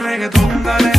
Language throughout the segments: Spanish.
reggaetón, dale.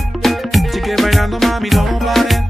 Sigue bailando, mami, no pare.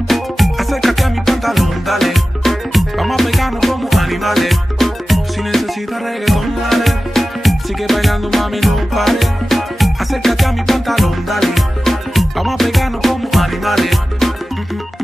Acércate a mi pantalón, dale. Vamos a pegarnos como animales. Si necesitas reggaetón, dale. Sigue bailando, mami, no pare. Acércate a mi pantalón, dale. Vamos a pegarnos como animales.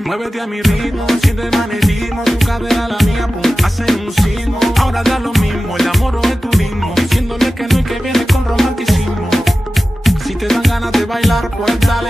Muévete a mi ritmo, siente magnetismo Tu cadera a la mía, pum, hacen un sismo Ahora da lo mismo, el amor o el turismo Diciéndole que no y que viene con Si dan ganas de bailar, pues dale.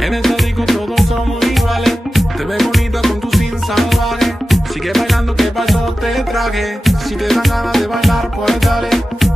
En esta disco todos somos iguales. Te ves bonita con tu sin salvaje Sigue bailando que paso te traje. Si te dan ganas de bailar, pues dale.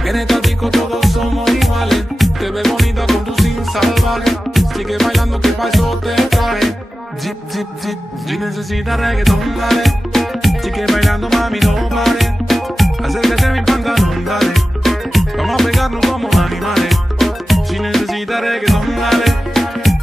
En esta disco todos somos iguales. Te ves bonita con tu sin salvaje Sigue bailando que paso te traje. Zip, zip, zip, si necesitas reggaetón, dale. Sigue bailando, mami, no pare. Acércate a mi pantalón, dale. Vamos a pegarnos como animales Si necesitas reggaetón, dale.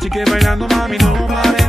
Sigue bailando, mami, no pare.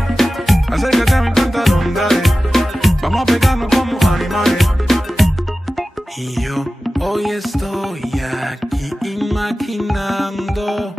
Acércate a mi pantalón, dale. Vamos a pegarnos como animales. Y yo hoy estoy aquí imaginando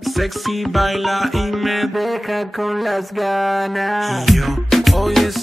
Sexy baila y me deja con las ganas. Y yo hoy estoy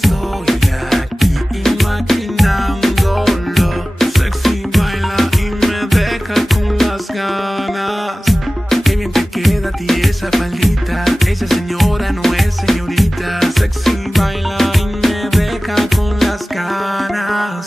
señora no es señorita. Sexy baila y me deja con las ganas.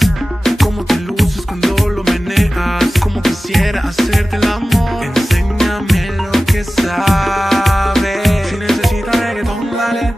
Cómo te luces cuando lo meneas. Como quisiera hacerte el amor. Enséñame lo que sabes. Si necesitas reggaetón, dale.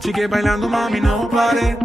Sigue bailando, mami, no pare.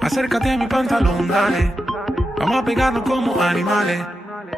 Acércate a mi pantalón, dale. Vamos a pegarnos como animales.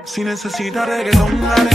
Si necesitas reggaetón, dale.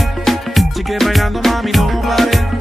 Sigue bailando, mami, no pare.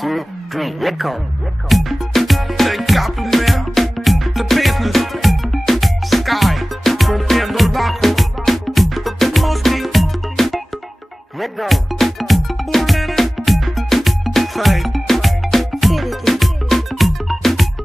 two, three, let go. Take capo the business, sky, rompiendo el bajo, the most mosby, let go. Bullene, fade.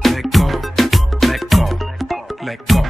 Let go, let go, let go.